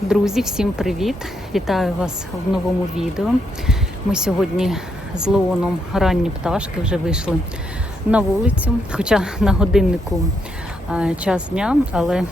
Друзі, всім привіт! Вітаю вас в новому відео. Ми сьогодні з Леоном ранні пташки вже вийшли на вулицю. Хоча на годиннику час дня, але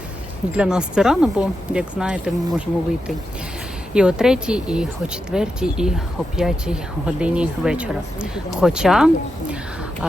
для нас це рано, бо, як знаєте, ми можемо вийти і о третій, і о четвертій, і о п'ятій годині вечора. Хоча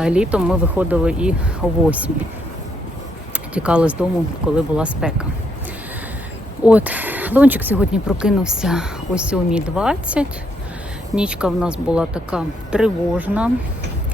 літом ми виходили і о восьмій. Тікали з дому, коли була спека. От, Лончик сьогодні прокинувся о 7.20. Нічка в нас була така тривожна.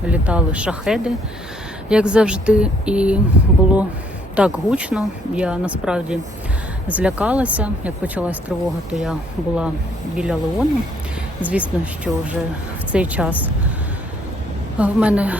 Літали шахеди, як завжди, і було так гучно. Я насправді злякалася. Як почалась тривога, то я була біля Леону. Звісно, що вже в цей час в мене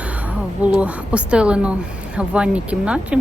було постелено в ванній кімнаті.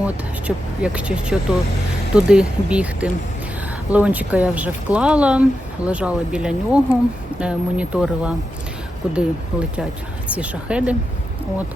От, щоб якщо що, то туди бігти. Леончика я вже вклала, лежала біля нього, е, моніторила, куди летять ці шахеди. От.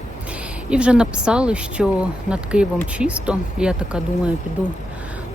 І вже написали, що над Києвом чисто. Я така думаю, піду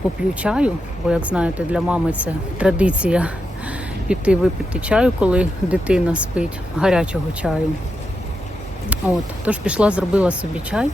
поп'ю чаю, бо, як знаєте, для мами це традиція піти випити чаю, коли дитина спить, гарячого чаю. От. Тож пішла, зробила собі чай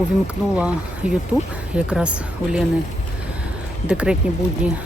увімкнула YouTube, якраз у Лени декретні будні е,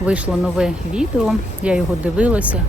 вийшло нове відео, я його дивилася.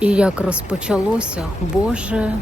І як розпочалося, Боже,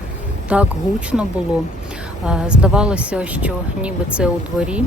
так гучно було. Е, Здавалося, що ніби це у дворі.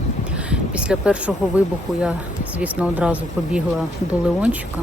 Після першого вибуху я, звісно, одразу побігла до Леончика,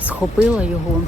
схопила його.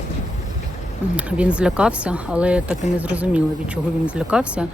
Він злякався, але так і не зрозуміла, від чого він злякався.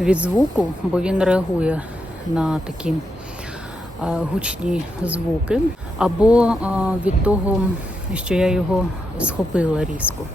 Від звуку, бо він реагує на такі гучні звуки, або від того, що я його схопила різко.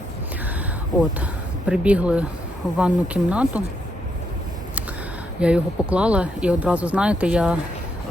От, прибігли в ванну кімнату, я його поклала і одразу, знаєте, я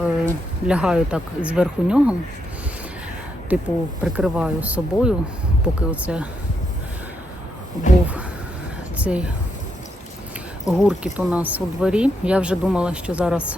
е, лягаю так зверху нього, типу прикриваю собою, поки оце був цей гуркіт у нас у дворі. Я вже думала, що зараз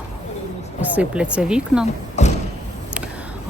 посипляться вікна.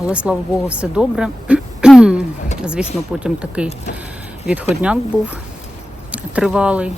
Але слава Богу, все добре. Звісно, потім такий відходняк був тривалий.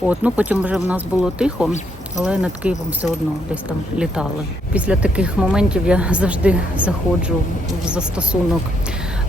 От, ну Потім вже в нас було тихо, але над Києвом все одно десь там літали. Після таких моментів я завжди заходжу в застосунок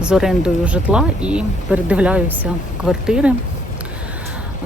з орендою житла і передивляюся квартири.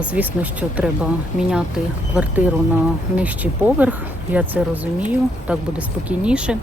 Звісно, що треба міняти квартиру на нижчий поверх. Я це розумію, так буде спокійніше.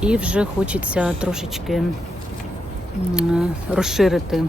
І вже хочеться трошечки розширити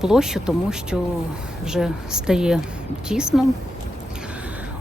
площу, тому що вже стає тісно.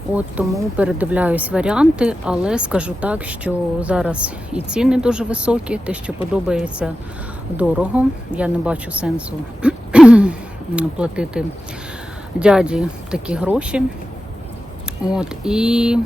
От тому передивляюсь варіанти, але скажу так, що зараз і ціни дуже високі, те, що подобається дорого. Я не бачу сенсу платити дяді такі гроші. От, І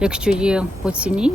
якщо є по ціні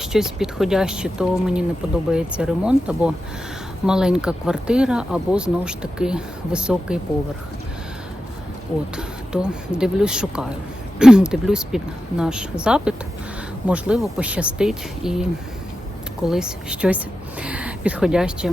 щось підходяще, то мені не подобається ремонт або маленька квартира, або знову ж таки високий поверх. От, то дивлюсь, шукаю. Дивлюсь під наш запит, можливо, пощастить і колись щось підходяще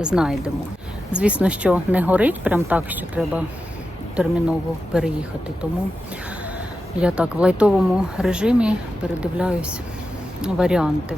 знайдемо. Звісно, що не горить прям так, що треба терміново переїхати. Тому я так в лайтовому режимі передивляюсь варіанти.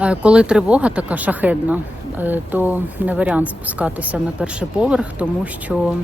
Е, Коли тривога така шахедна, е, то не варіант спускатися на перший поверх, тому що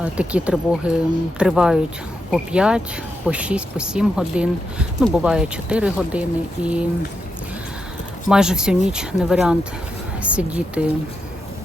е, такі тривоги тривають по 5, по 6, по 7 годин, ну буває 4 години і майже всю ніч не варіант сидіти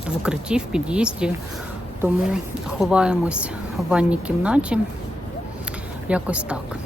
в укритті, в під'їзді, тому ховаємось в ванній кімнаті. Якось так.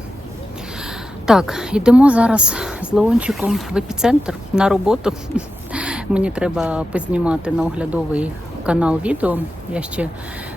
Так, йдемо зараз з Леончиком в епіцентр на роботу. Мені треба познімати на оглядовий канал відео. Я ще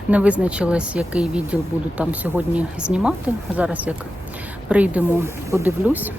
не визначилась, який відділ буду там сьогодні знімати. Зараз як прийдемо, подивлюсь.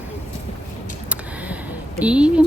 І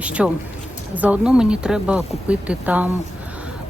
що? Заодно мені треба купити там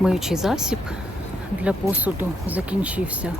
миючий засіб для посуду, закінчився.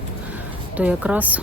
То якраз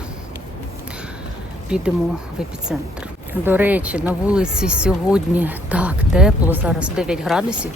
підемо в епіцентр. До речі, на вулиці сьогодні так тепло, зараз 9 градусів,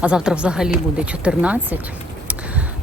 а завтра взагалі буде 14.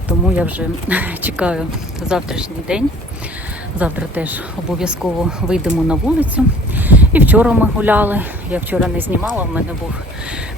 Тому я вже чекаю завтрашній день. Завтра теж обов'язково вийдемо на вулицю. І вчора ми гуляли. Я вчора не знімала, в мене був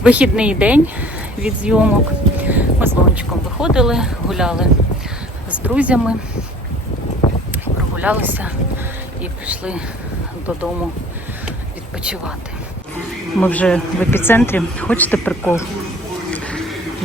вихідний день від зйомок. Ми з Лончиком виходили, гуляли з друзями, прогулялися і прийшли додому відпочивати. Ми вже в епіцентрі. Хочете прикол?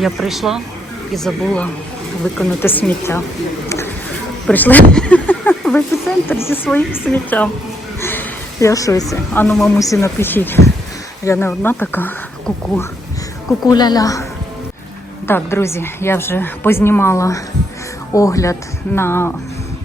Я прийшла і забула виконати сміття. Прийшла в епіцентр зі своїм сміттям. Я шоці. Ану, мамусі, напишіть. Я не одна така куку. Ку-ку-ля-ля. Так, друзі, я вже познімала огляд на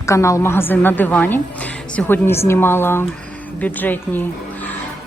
канал Магазин на дивані. Сьогодні знімала бюджетні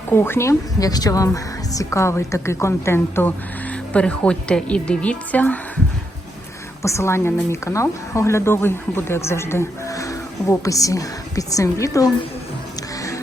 кухні. Якщо вам цікавий такий контент, то переходьте і дивіться. Посилання на мій канал оглядовий буде, як завжди, в описі під цим відео.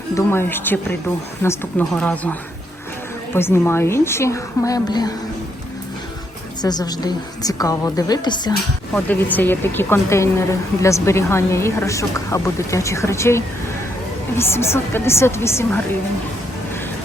Думаю, ще прийду наступного разу. Познімаю інші меблі. Це завжди цікаво дивитися. О, дивіться, є такі контейнери для зберігання іграшок або дитячих речей. 858 гривень.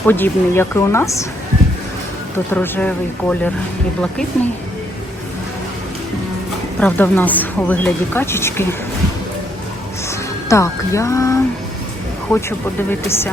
Подібний, як і у нас. Тут рожевий колір і блакитний. Правда, в нас у вигляді качечки. Так, я хочу подивитися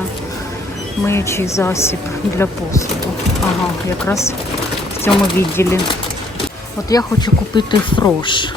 миючий засіб для посуду. Ага, якраз в цьому відділі. От я хочу купити фрош.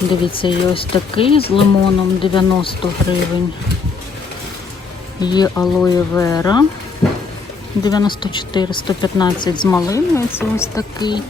Дивіться, є ось такий з лимоном 90 гривень. Є алоє вера 94, 115 з малиною. Це ось такий.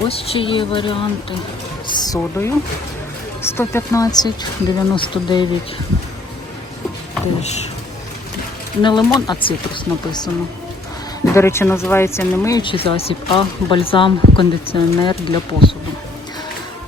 Ось ще є варіанти з содою 115, 99. Теж не лимон, а цитрус написано. До речі, називається не миючий засіб, а бальзам кондиціонер для посуду.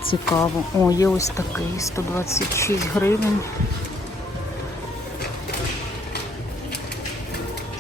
Цікаво. О, є ось такий 126 гривень.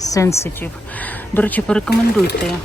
Sensitive. До речі, порекомендуйте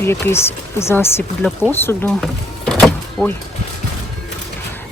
якийсь засіб для посуду. Ой,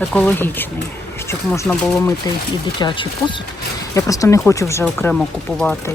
екологічний, щоб можна було мити і дитячий посуд. Я просто не хочу вже окремо купувати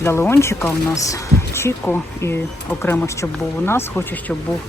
для Леончика у нас Чіко і окремо, щоб був у нас, хочу, щоб був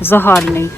загальний.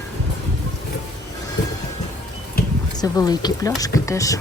Це великі пляшки теж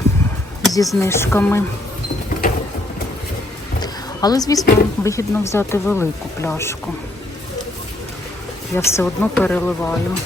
зі знижками. Але, звісно, вигідно взяти велику пляшку. Я все одно переливаю.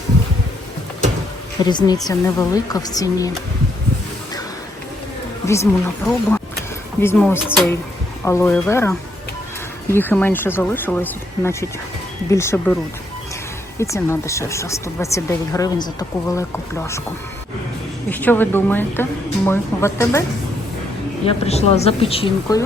Різниця невелика в ціні. Візьму на пробу. Візьму ось цей алоє вера. Їх і менше залишилось, значить більше беруть. І ціна дешевша 129 гривень за таку велику пляшку. І що ви думаєте? Ми в АТБ. Я прийшла за печінкою,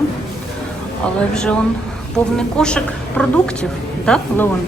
але вже он повний кошик продуктів, да, Леон?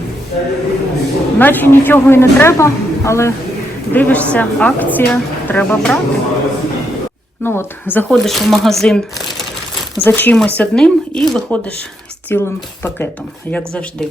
Наче нічого і не треба, але дивишся, акція, треба брати. Ну от, заходиш в магазин за чимось одним і виходиш цілим пакетом, як завжди.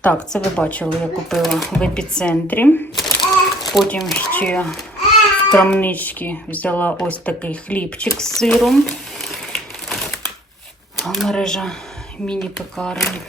Так, це ви бачили, я купила в епіцентрі. Потім ще в крамничці взяла ось такий хлібчик з сиром. Мережа міні-пекарень.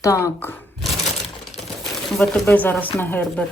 Так, в АТБ зараз на Гербер.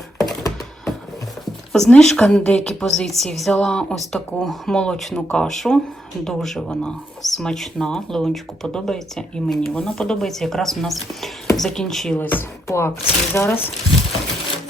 Знижка на деякі позиції взяла ось таку молочну кашу. Дуже вона смачна. Леончику подобається і мені вона подобається. Якраз у нас закінчилась по акції зараз.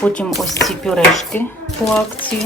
Потім ось ці пюрешки по акції.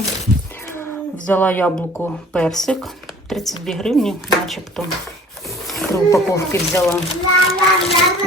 Взяла яблуко персик 32 гривні, начебто. Три упаковки взяла.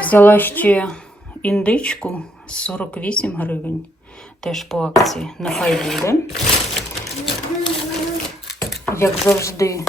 Взяла ще індичку 48 гривень. Теж по акції. Нехай буде. Як завжди,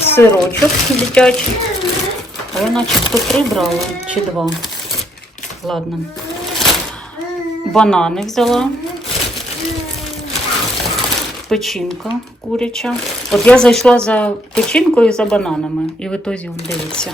сирочок дитячий. А я начебто три брала чи два. Ладно. Банани взяла. печінка куряча. От я зайшла за печінкою і за бананами. І в ітозі, дивіться,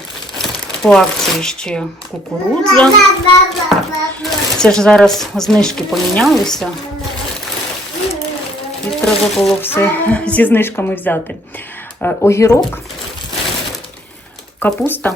по акції ще кукурудза. Це ж зараз знижки помінялися. І треба було все зі знижками взяти. Е, Огірок, капуста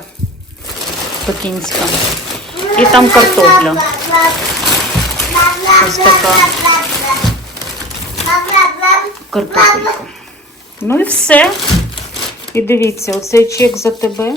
пекінська і там картопля. Ось така картопелька. Ну і все. І дивіться, оцей чек за тебе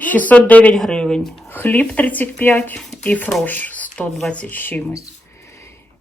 609 гривень. Хліб 35 і фрош 120 з чимось.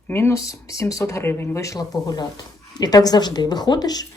Мінус 700 гривень вийшла погуляти. І так завжди виходиш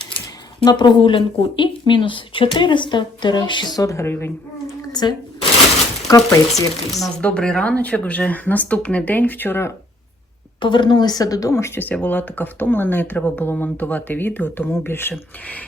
на прогулянку і мінус 400-600 гривень. Це капець якийсь. У нас добрий раночок, вже наступний день. Вчора повернулася додому, щось я була така втомлена, і треба було монтувати відео, тому більше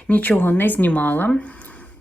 нічого не знімала.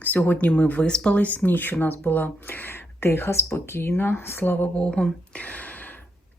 Сьогодні ми виспались, ніч у нас була тиха, спокійна, слава Богу.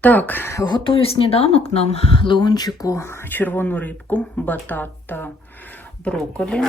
Так, готую сніданок нам Леончику червону рибку, батат та брокколі.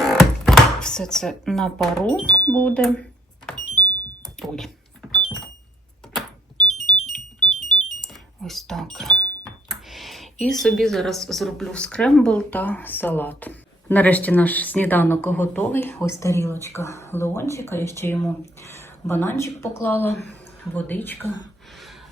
Все це на пару буде. Ой. Ось так. І собі зараз зроблю скрембл та салат. Нарешті наш сніданок готовий. Ось тарілочка Леончика. Я ще йому бананчик поклала, водичка.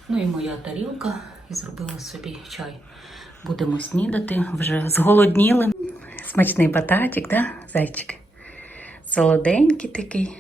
Ну і моя тарілка. І зробила собі чай. Будемо снідати. Вже зголодніли. Смачний бататик, да, зайчик? Солоденький такий.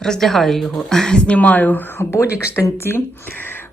Роздягаю його, знімаю бодік, штанці,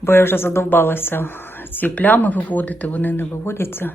бо я вже задовбалася ці плями виводити, вони не виводяться.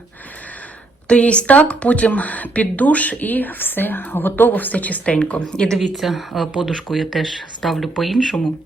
То є так, потім під душ і все готово, все чистенько. І дивіться, е, подушку я теж ставлю по-іншому,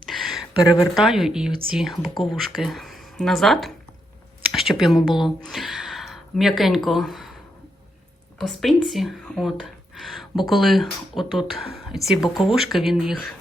перевертаю і оці боковушки назад, щоб йому було м'якенько по спинці. От. Бо коли отут ці боковушки, він їх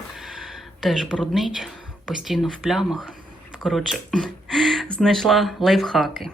теж бруднить, постійно в плямах. Коротше, знайшла лайфхаки.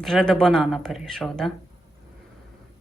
Вже до банана перейшов, да?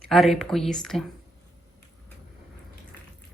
А рибку їсти.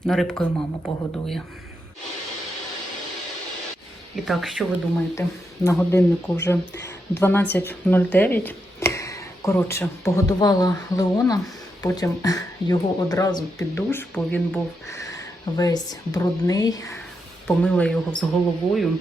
Ну, рибкою мама погодує. І так, що ви думаєте? На годиннику вже 12.09. Коротше, погодувала Леона, потім його одразу під душ, бо він був весь брудний, помила його з головою,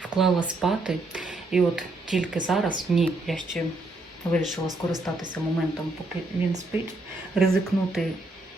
вклала спати. І от тільки зараз, ні, я ще вирішила скористатися моментом, поки він спить, ризикнути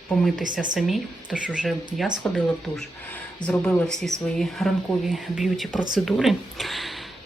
помитися самій, тож вже я сходила в душ, зробила всі свої ранкові б'юті процедури.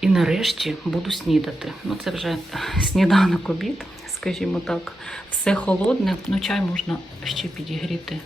І нарешті буду снідати. Ну, це вже сніданок обід, скажімо так. Все холодне, ну чай можна ще підігріти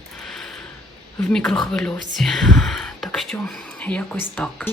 в мікрохвильовці. Так що якось так.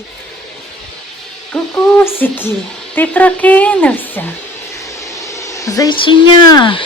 Кукусики, ти прокинувся. Зайчиня.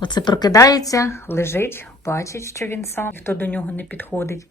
Оце прокидається, лежить, бачить, що він сам, ніхто до нього не підходить.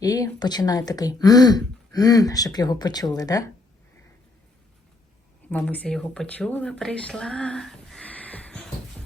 І починає такий щоб його почули, да? Мамуся його почула, прийшла.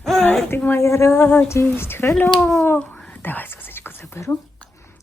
Ай, ти моя радість. Хелло. Давай сосочку заберу.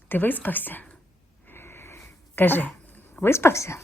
Ти виспався? Кажи, виспався?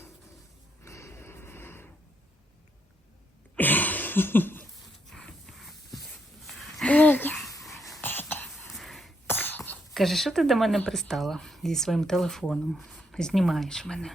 Каже, що ти до мене пристала зі своїм телефоном? Знімаєш мене.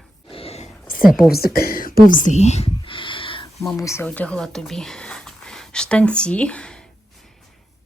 Все, повзик, повзи. Мамуся одягла тобі штанці.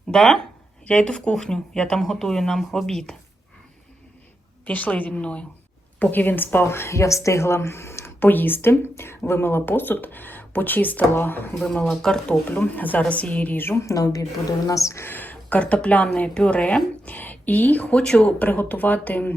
Да? Я йду в кухню, я там готую нам обід. Пішли зі мною. Поки він спав, я встигла поїсти, вимила посуд, почистила, вимила картоплю. Зараз її ріжу. На обід буде у нас картопляне пюре. І хочу приготувати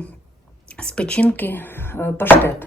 з печінки е, паштет.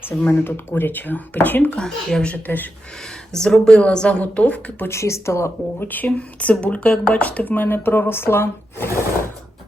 Це в мене тут куряча печінка. Я вже теж зробила заготовки, почистила овочі. Цибулька, як бачите, в мене проросла.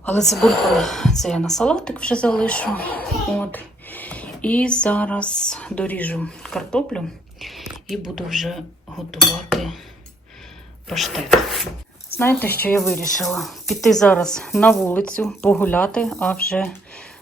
Але цибульку це я на салатик вже залишу. От. І зараз доріжу картоплю і буду вже готувати паштет. Знаєте, що я вирішила? Піти зараз на вулицю, погуляти, а вже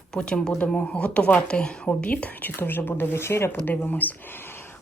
потім будемо готувати обід, чи то вже буде вечеря, подивимось.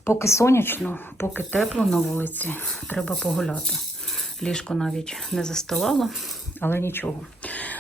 Поки сонячно, поки тепло на вулиці, треба погуляти. Ліжко навіть не застилала, але нічого.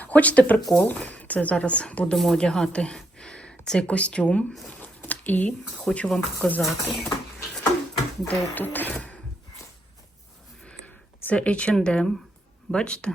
Хочете прикол? Це зараз будемо одягати цей костюм. І хочу вам показати, де тут. Це H&M. Бачите?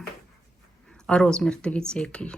А розмір, дивіться, який.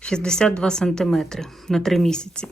62 сантиметри на 3 місяці.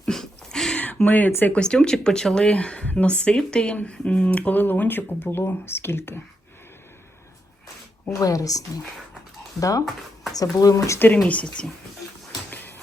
Ми цей костюмчик почали носити, коли Леончику було скільки? У вересні. Да? Це було йому 4 місяці.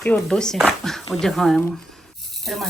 І от досі одягаємо. Тримай.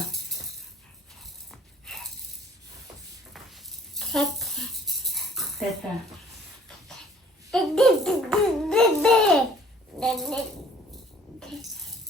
Те-те.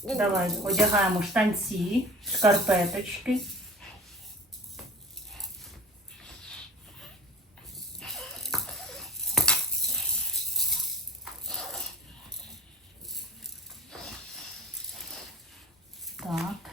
Давай одягаємо штанці, шкарпеточки. Так.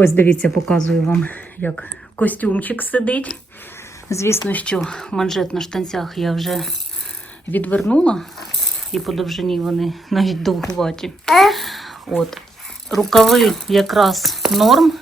Ось дивіться, показую вам, як костюмчик сидить. Звісно, що манжет на штанцях я вже відвернула, і по довжині вони навіть довгуваті. От. Рукави якраз норм.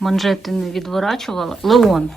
Манжети не відворачувала. Леон.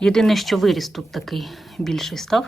Єдине, що виріс тут такий більший став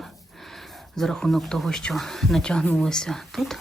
за рахунок того, що натягнулося тут.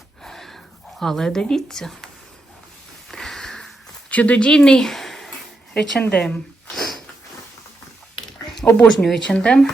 Але дивіться. Чудодійний H&M. Обожнюю H&M.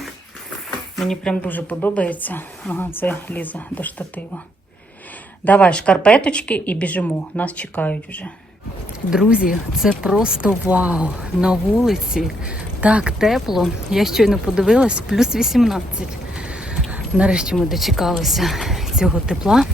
Мені прям дуже подобається. Ага, це ліза до штатива. Давай шкарпеточки і біжимо. Нас чекають вже. Друзі, це просто вау! На вулиці так тепло. Я щойно подивилась, плюс 18. Нарешті ми дочекалися цього тепла.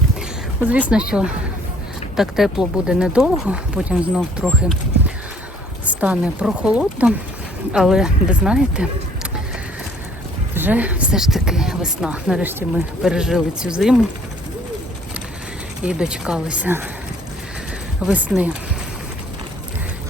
Звісно, що так тепло буде недовго, потім знов трохи стане прохолодно. Але ви знаєте, вже все ж таки весна. Нарешті ми пережили цю зиму і дочекалися весни.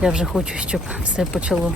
Я вже хочу, щоб все почало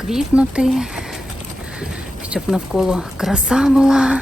квітнути, щоб навколо краса була.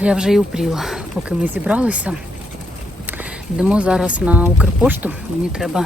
Я вже і упріла, поки ми зібралися. Йдемо зараз на Укрпошту. Мені треба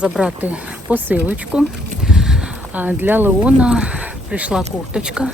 забрати посилочку. Для Леона прийшла курточка.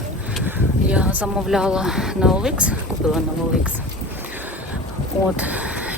Я замовляла на OLX, купила на OLX. От,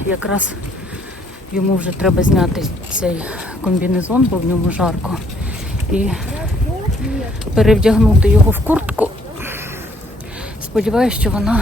якраз йому вже треба зняти цей комбінезон, бо в ньому жарко. І перевдягнути його в куртку. Сподіваюся, що вона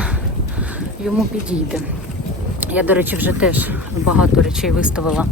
йому підійде. Я, до речі, вже теж багато речей виставила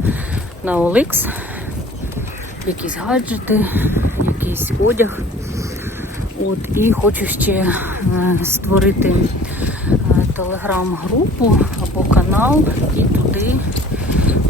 на OLX. Якісь гаджети, якийсь одяг. От, і хочу ще е, створити е, телеграм-групу або канал і туди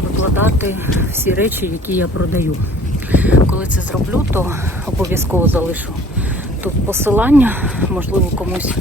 викладати всі речі, які я продаю. Коли це зроблю, то обов'язково залишу тут посилання. Можливо, комусь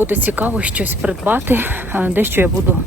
буде цікаво щось придбати. Дещо я буду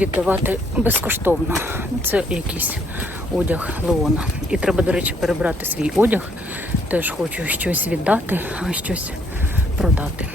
віддавати безкоштовно. Це якийсь одяг Леона. І треба, до речі, перебрати свій одяг. Теж хочу щось віддати, а щось продати.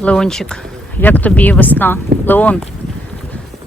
Леончик, як тобі весна? Леон,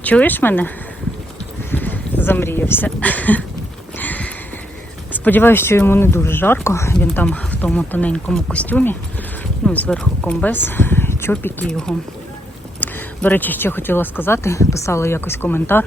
чуєш мене? Замріявся. Сподіваюся, що йому не дуже жарко. Він там в тому тоненькому костюмі. Ну і зверху комбез, чопіки його. До речі, ще хотіла сказати, писала якось коментар.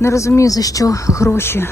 Не розумію, за що гроші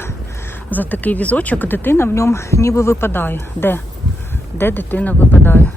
за такий візочок. Дитина в ньому ніби випадає. Де? Де дитина випадає?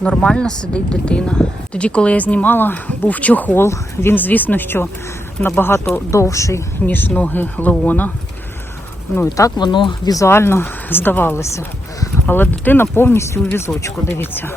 Нормально сидить дитина. Тоді, коли я знімала, був чохол. Він, звісно, що набагато довший, ніж ноги Леона. Ну і так воно візуально здавалося. Але дитина повністю у візочку, дивіться.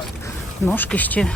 Ножки ще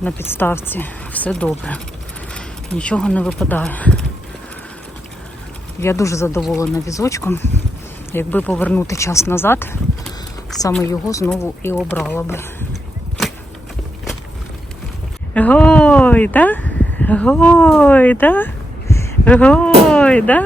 на підставці. Все добре. Нічого не випадає. Я дуже задоволена візочком. Якби повернути час назад, саме його знову і обрала би. Гойда, гойда, гойда.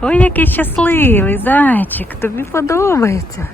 Ой, який щасливий зайчик, тобі подобається.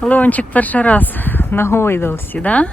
Леончик перший раз на гойдалці, да?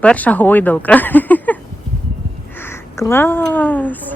Перша гойдалка. Клас!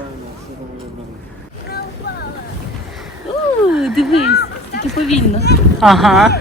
О, дивись, тільки повільно. Ага.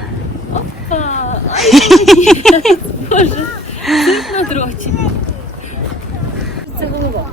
Опа! Ай, Боже, тут на дроті. Це голова.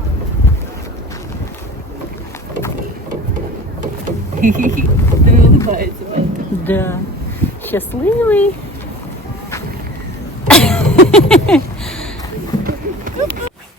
Ти улибається. Да. Щасливий.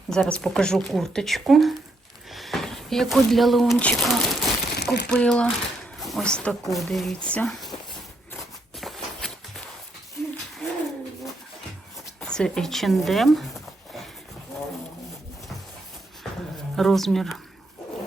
Зараз покажу курточку, яку для Леончика купила. Ось таку, дивіться. Це H&M. Розмір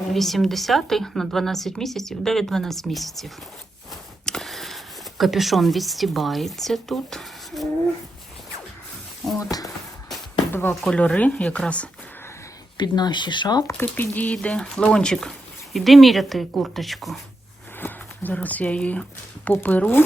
80 на 12 місяців, 9-12 місяців. Капюшон відстібається тут. От. Два кольори, якраз під наші шапки підійде. Леончик, іди міряти курточку. Зараз я її поперу,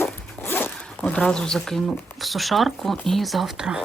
одразу закину в сушарку і завтра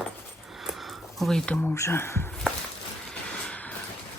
вийдемо вже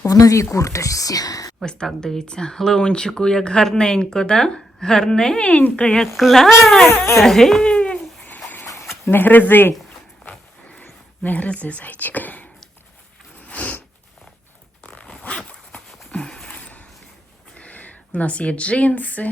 в новій курточці. Ось так дивіться. Леончику, як гарненько, да? Гарненько, як клас. Ге. Не гризи. Не гризи, зайчик. У нас є джинси,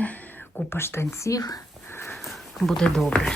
купа штанців. Буде добре.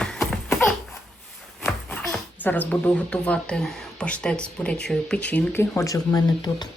Зараз буду готувати паштет з курячої печінки. Отже, в мене тут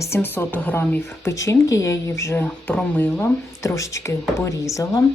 700 грамів печінки, я її вже промила, трошечки порізала.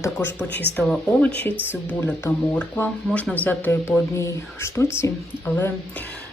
Також почистила овочі, цибуля та морква. Можна взяти по одній штуці, але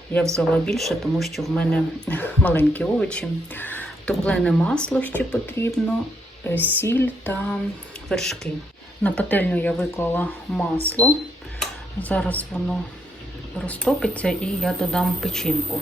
я взяла більше, тому що в мене маленькі овочі. Топлене масло ще потрібно, е, сіль та вершки. На пательню я виклала масло. Зараз воно розтопиться і я додам печінку.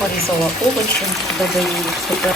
Порізала овочі, додаю їх тепер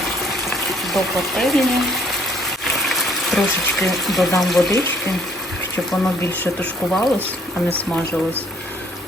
до пательні. Трошечки додам водички, щоб воно більше тушкувалось, а не смажилось.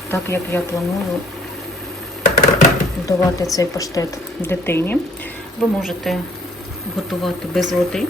Так як я планую давати цей паштет дитині. Ви можете готувати без води.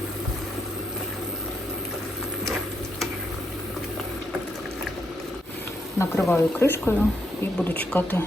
Накриваю кришкою і буду чекати,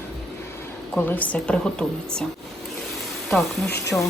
коли все приготується. Так, ну що,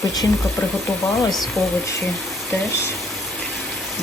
печінка приготувалась, овочі теж.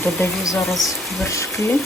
Додаю зараз вершки.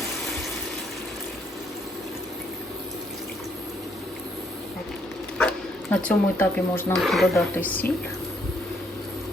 На цьому етапі можна додати сіль,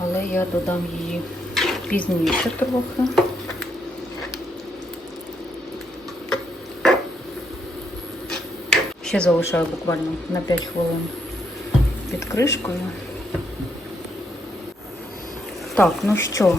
але я додам її пізніше трохи. Ще залишаю буквально на 5 хвилин кришкою. Так, ну що,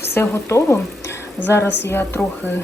все готово. Зараз я трохи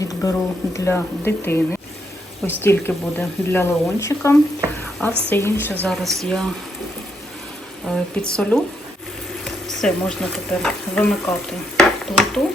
відберу для дитини. Ось тільки буде для Леончика, а все інше зараз я е, підсолю. Все, можна тепер вимикати плиту.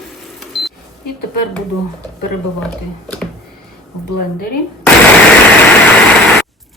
І тепер буду перебивати в блендері.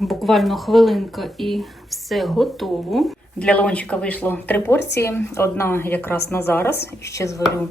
Буквально хвилинка і все готово. Для лончика вийшло три порції. Одна якраз на зараз, ще зварю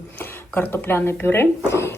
картопляне пюре.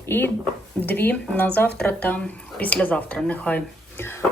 І дві на завтра та післязавтра. Нехай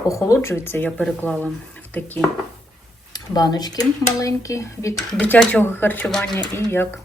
охолоджуються. Я переклала в такі баночки маленькі від дитячого харчування. І як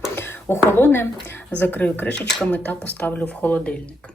охолоне, закрию кришечками та поставлю в холодильник.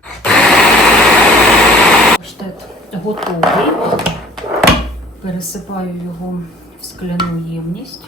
Паштет готовий. Пересипаю його в скляну ємність.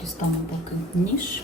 Дістану поки ніж.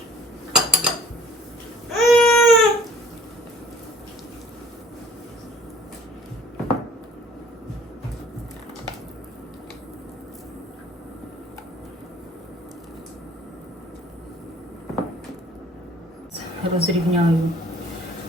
Розрівняю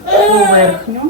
поверхню,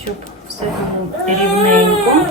щоб все було рівненько.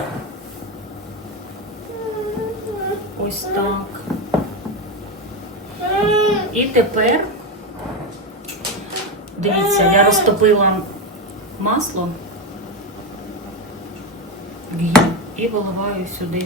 Ось так. І тепер, дивіться, я розтопила масло в ї- і виливаю сюди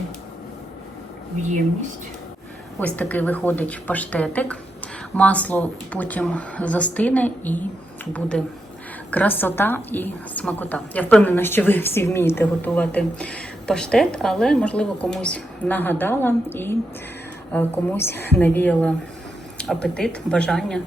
в ємність. Ось такий виходить паштетик. Масло потім застине і буде красота і смакота. Я впевнена, що ви всі вмієте готувати паштет, але, можливо, комусь нагадала і е, комусь навіяла апетит, бажання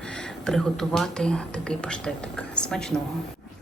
приготувати такий паштетик. Смачного.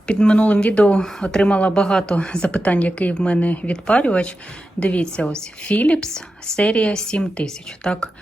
Під минулим відео отримала багато запитань, який в мене відпарювач. Дивіться, ось Philips серія 7000. Так,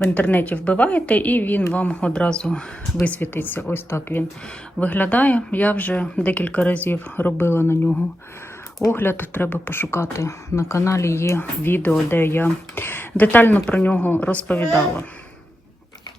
в інтернеті вбиваєте, і він вам одразу висвітиться. Ось так він виглядає. Я вже декілька разів робила на нього огляд. Треба пошукати. На каналі є відео, де я детально про нього розповідала.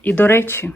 І, до речі,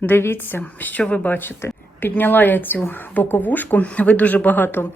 дивіться, що ви бачите. Підняла я цю боковушку. Ви дуже багато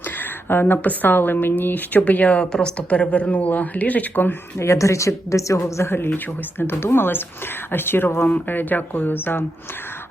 е, написали мені, щоб я просто перевернула ліжечко. Я, до речі, до цього взагалі чогось не додумалась. А щиро вам е, дякую за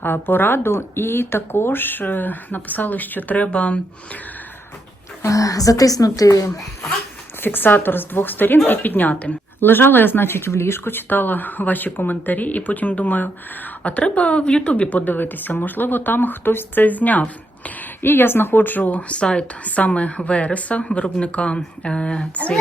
е, пораду. І також написали, що треба затиснути фіксатор з двох сторін і підняти. Лежала я, значить, в ліжку, читала ваші коментарі, і потім думаю, а треба в Ютубі подивитися, можливо, там хтось це зняв. І я знаходжу сайт саме Вереса, виробника е, цих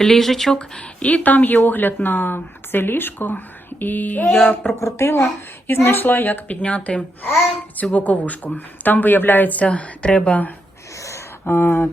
ліжечок, і там є огляд на це ліжко. І я прокрутила і знайшла, як підняти цю боковушку. Там, виявляється, треба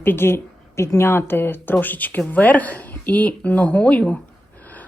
піді- підняти трошечки вверх і ногою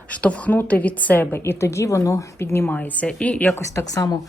штовхнути від себе, і тоді воно піднімається. І якось так само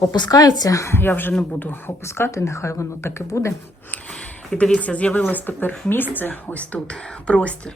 опускається. Я вже не буду опускати, нехай воно так і буде. І дивіться, з'явилось тепер місце ось тут, простір.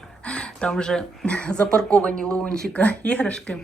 Там вже запарковані леончика іграшки.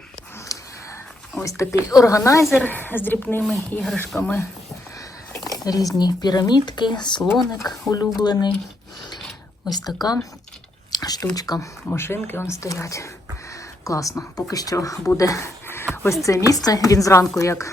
Ось такий органайзер з дрібними іграшками. Різні пірамідки, слоник улюблений. Ось така штучка. Машинки вон стоять. Класно. Поки що буде ось це місце. Він зранку як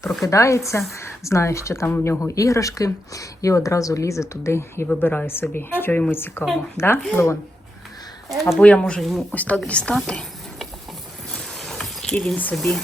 прокидається, знає, що там в нього іграшки, і одразу лізе туди і вибирає собі, що йому цікаво. Да, Леон? Або я можу йому ось так дістати, і він собі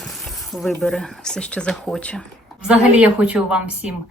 вибере все, що захоче. Взагалі, я хочу вам всім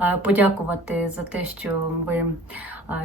е, подякувати за те, що ви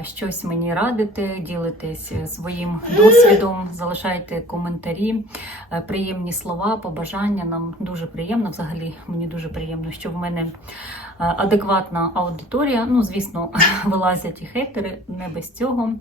щось мені радите, ділитесь своїм досвідом, залишайте коментарі, е, приємні слова, побажання. Нам дуже приємно. Взагалі, мені дуже приємно, що в мене е, адекватна аудиторія. Ну, звісно, вилазять і хейтери, не без цього.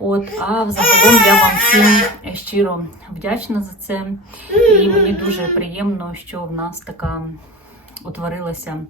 От, а взагалом я вам всім щиро вдячна за це. І мені дуже приємно, що в нас така утворилася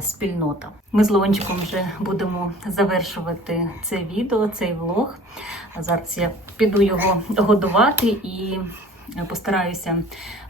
спільнота. Ми з Леончиком вже будемо завершувати це відео, цей влог. Зараз я піду його годувати і постараюся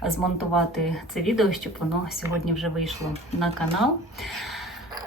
змонтувати це відео, щоб воно сьогодні вже вийшло на канал.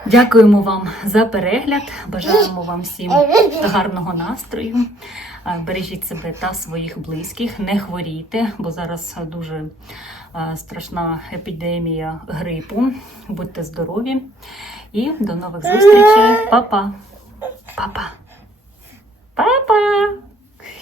Дякуємо вам за перегляд. Бажаємо вам всім гарного настрою. Бережіть себе та своїх близьких, не хворійте, бо зараз дуже страшна епідемія грипу. Будьте здорові і до нових зустрічей. Па-па. Па-па. Па-па.